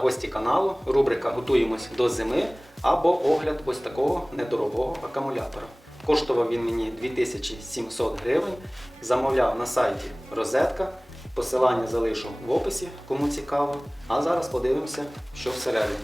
гості каналу, рубрика Готуємось до зими або огляд ось такого недорогого акумулятора. Коштував він мені 2700 гривень. Замовляв на сайті Розетка. Посилання залишу в описі, кому цікаво. А зараз подивимося, що всередині.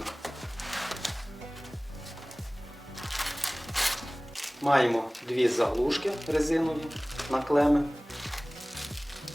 Маємо дві заглушки резинові на клеми,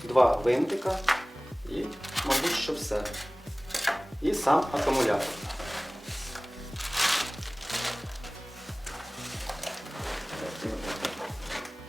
два винтика і, мабуть, що все. І сам акумулятор.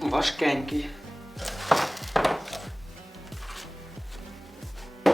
Важкенький.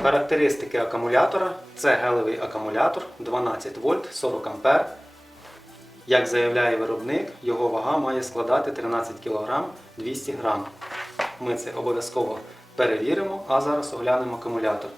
Характеристики акумулятора це гелевий акумулятор 12 вольт 40 ампер. Як заявляє виробник, його вага має складати 13 кг 200 г. Ми це обов'язково перевіримо, а зараз оглянемо акумулятор.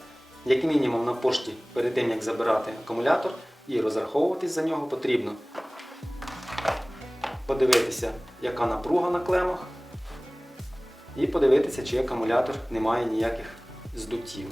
Як мінімум на пошті перед тим як забирати акумулятор і розраховуватись за нього потрібно подивитися, яка напруга на клемах, і подивитися, чи акумулятор не має ніяких здуттів.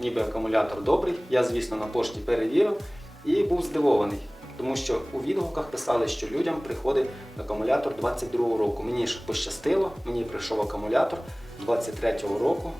Ніби акумулятор добрий, я, звісно, на пошті перевірив і був здивований. Тому що у відгуках писали, що людям приходить акумулятор 22 року. Мені ж пощастило, мені прийшов акумулятор 23 року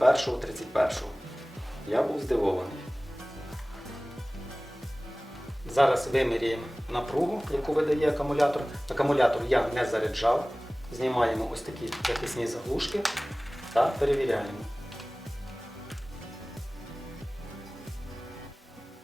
01.31. Я був здивований. Зараз виміряємо напругу, яку видає акумулятор. Акумулятор я не заряджав. Знімаємо ось такі захисні заглушки та перевіряємо.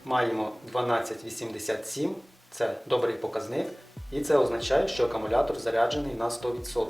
Маємо 1287, це добрий показник, і це означає, що акумулятор заряджений на 100%.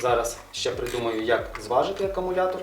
Зараз ще придумаю, як зважити акумулятор,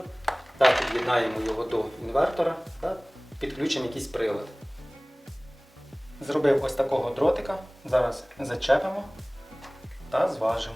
та під'єднаємо його до інвертора та підключимо якийсь прилад. Зробив ось такого дротика, зараз зачепимо та зважимо.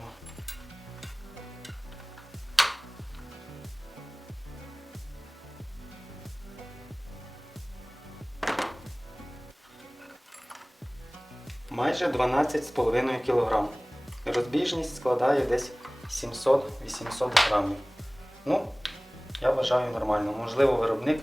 Майже 12,5 кг. Розбіжність складає десь 700-800 грамів. Ну, я вважаю нормально. Можливо, виробник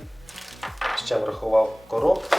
ще врахував коробку,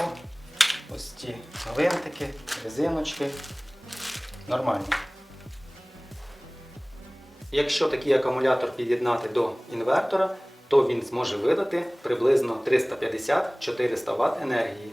ось ці гвинтики, резиночки. Нормально. Якщо такий акумулятор під'єднати до інвертора, то він зможе видати приблизно 350-400 Вт енергії.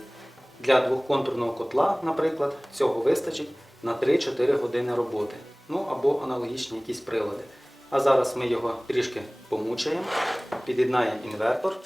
Для двохконтурного котла, наприклад, цього вистачить на 3-4 години роботи. Ну або аналогічні якісь прилади. А зараз ми його трішки помучаємо, під'єднаємо інвертор,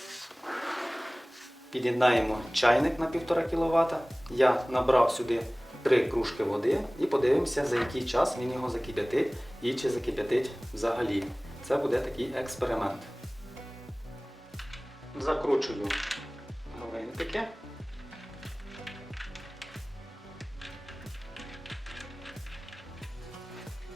під'єднаємо чайник на 1,5 кВт. Я набрав сюди 3 кружки води і подивимося, за який час він його закип'ятить і чи закип'ятить взагалі. Це буде такий експеримент. Закручую гвинтики.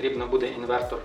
Потрібно буде інвертор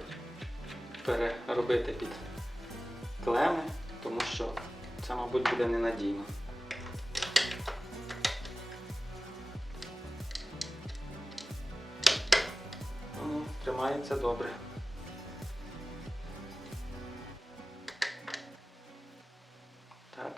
переробити під клеми, тому що це, мабуть, буде ненадійно. Ну, Тримається добре. Так.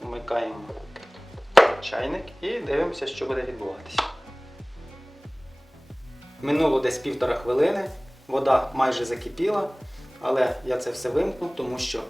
Вмикаємо чайник і дивимося, що буде відбуватися. Минуло десь півтора хвилини, вода майже закипіла, але я це все вимкнув, тому що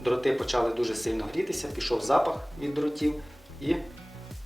дроти почали дуже сильно грітися, пішов запах від дротів і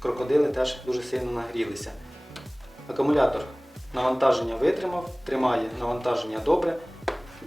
крокодили теж дуже сильно нагрілися. Акумулятор навантаження витримав, тримає навантаження добре.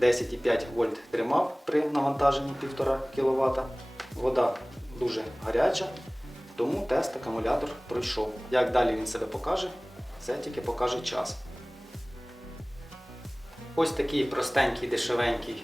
10,5 вольт тримав при навантаженні 1,5 кВт. Вода дуже гаряча, тому тест акумулятор пройшов. Як далі він себе покаже, це тільки покаже час. Ось такий простенький, дешевенький,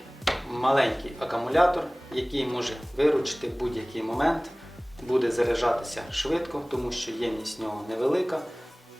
маленький акумулятор, який може виручити в будь-який момент, буде заряджатися швидко, тому що ємність нього невелика.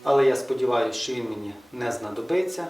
Але я сподіваюся, що він мені не знадобиться.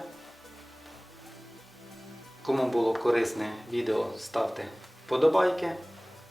Кому було корисне відео, ставте вподобайки.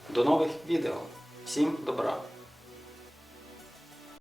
До нових відео. Всім добра!